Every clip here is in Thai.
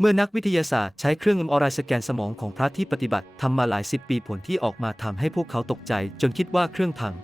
เมื่อนักวิทยาศาสตร์ใช้เครื่อง MRI สแกนสมองของพระที่ปฏิบัติทำมาหลายสิบปีผลที่ออกมาทำให้พวกเขาตกใจจนคิดว่าเครื่องพัง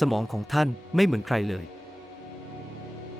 สมองของท่านไม่เหมือนใครเลย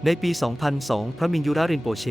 ในปี 2002 พระมินยุรารินโปเช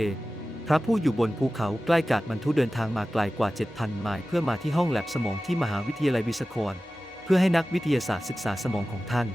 พระผู้อยู่บนภูเขาใกล้กาดมันทุเดินทางมาไกลกว่า 7,000 ไมล์เพื่อมาที่ห้องแลบสมองที่มหาวิทยาลัยวิสคอนเพื่อให้นักวิทยาศาสตร์ศึกษาสมองของท่าน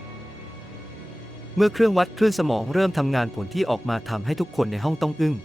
เมื่อเครื่องวัดคลื่นสมองเริ่มทำงานผลที่ออกมาทำให้ทุกคนในห้องต้องอึ้ง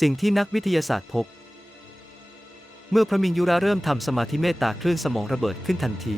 สิ่งที่นักวิทยาศาสตร์พบ เมื่อพระมินยุราเริ่มทำสมาธิเมตตาคลื่นสมองระเบิดขึ้นทันที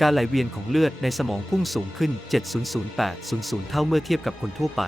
การไหลเวียนของเลือดในสมองพุ่งสูงขึ้น 700-800 เท่าเมื่อเทียบกับคนทั่วไป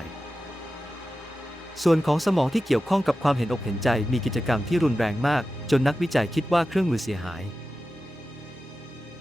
ส่วนของสมองที่เกี่ยวข้องกับความเห็นอกเห็นใจมีกิจกรรมที่รุนแรงมาก จนนักวิจัยคิดว่าเครื่องมือเสียหาย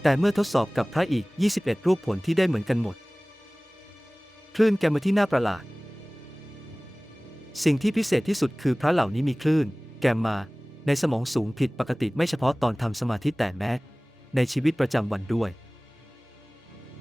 แต่เมื่อทดสอบกับพระอีก 21 รูปผลที่ได้เหมือนกันหมด คลื่นแกมมาที่น่าประหลาด สิ่งที่พิเศษที่สุดคือพระเหล่านี้มีคลื่น แกมมา ในสมองสูงผิดปกติไม่เฉพาะตอนทำสมาธิแต่แม้ ในชีวิตประจำวันด้วย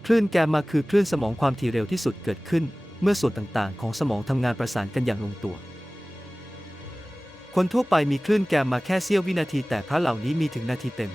คลื่นแกมมาคือคลื่นสมองความถี่เร็วที่สุดเกิดขึ้น เมื่อส่วนต่างๆ ของสมองทำงานประสานกันอย่างลงตัว คนทั่วไปมีคลื่นแกมมาแค่เสี้ยววินาที แต่พระเหล่านี้มีถึงนาทีเต็ม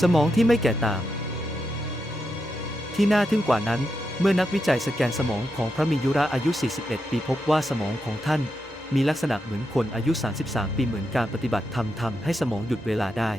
สมองที่ไม่แก่ตาม ที่น่าทึ่งกว่านั้น เมื่อนักวิจัยสแกนสมองของพระมิยุระอายุ 41 ปีพบว่าสมองของท่าน มีลักษณะเหมือนคนอายุ 33 ปีเหมือนการปฏิบัติธรรมทำให้สมองหยุดเวลาได้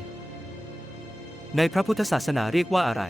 ในพระพุทธศาสนาเรียกว่าอะไร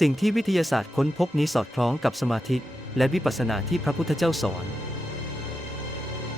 สิ่งที่วิทยาศาสตร์ค้นพบนี้สอดคล้องกับสมาธิและวิปัสสนาที่พระพุทธเจ้าสอน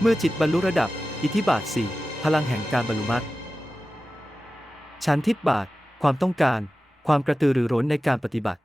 เมื่อจิตบรรลุระดับ อิทธิบาทสี่พลังแห่งการบรรลุมรรคชันทิฏบาท ความต้องการ ความกระตือรือร้นในการปฏิบัติ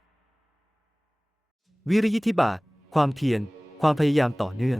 วิริยิทธิบาท ความเพียร ความพยายามต่อเนื่อง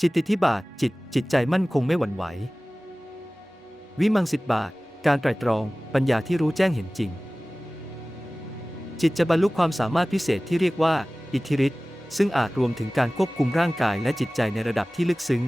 จิตติธิบาท จิต จิตใจมั่นคงไม่หวั่นไหว วิมังสิทบาท การไตรตรอง ปัญญาที่รู้แจ้งเห็นจริง จิตจะบรรลุความสามารถพิเศษที่เรียกว่า อิทธิฤทธิ์ ซึ่งอาจรวมถึงการควบคุมร่างกายและจิตใจในระดับที่ลึกซึ้ง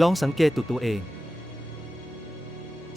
ลองสังเกตตัวตัวเอง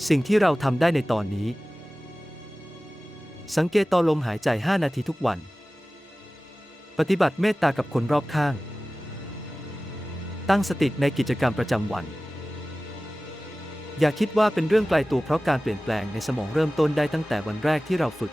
สิ่งที่เราทำได้ในตอนนี้ สังเกตต่อลมหายใจ 5 นาทีทุกวัน ปฏิบัติเมตตากับคนรอบข้าง ตั้งสติในกิจกรรมประจำวัน อย่าคิดว่าเป็นเรื่องไกลตัวเพราะการเปลี่ยนแปลงในสมองเริ่มต้นได้ตั้งแต่วันแรกที่เราฝึก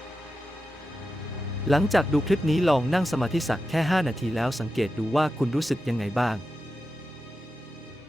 หลังจากดูคลิปนี้ลองนั่งสมาธิสักแค่ 5 นาทีแล้วสังเกตดูว่าคุณรู้สึกยังไงบ้าง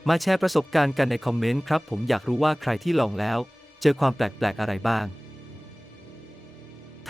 มาแชร์ประสบการณ์กันในคอมเมนต์ครับ ผมอยากรู้ว่าใครที่ลองแล้ว เจอความแปลกๆอะไรบ้าง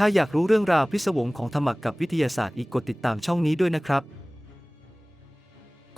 ถ้าอยากรู้เรื่องราวพิศวงของธรรมะกับวิทยาศาสตร์อีกกดติดตามช่องนี้ด้วยนะครับ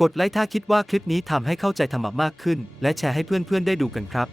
กดไลค์ถ้าคิดว่าคลิปนี้ทำให้เข้าใจธรรมะมากขึ้น และแชร์ให้เพื่อนๆได้ดูกันครับ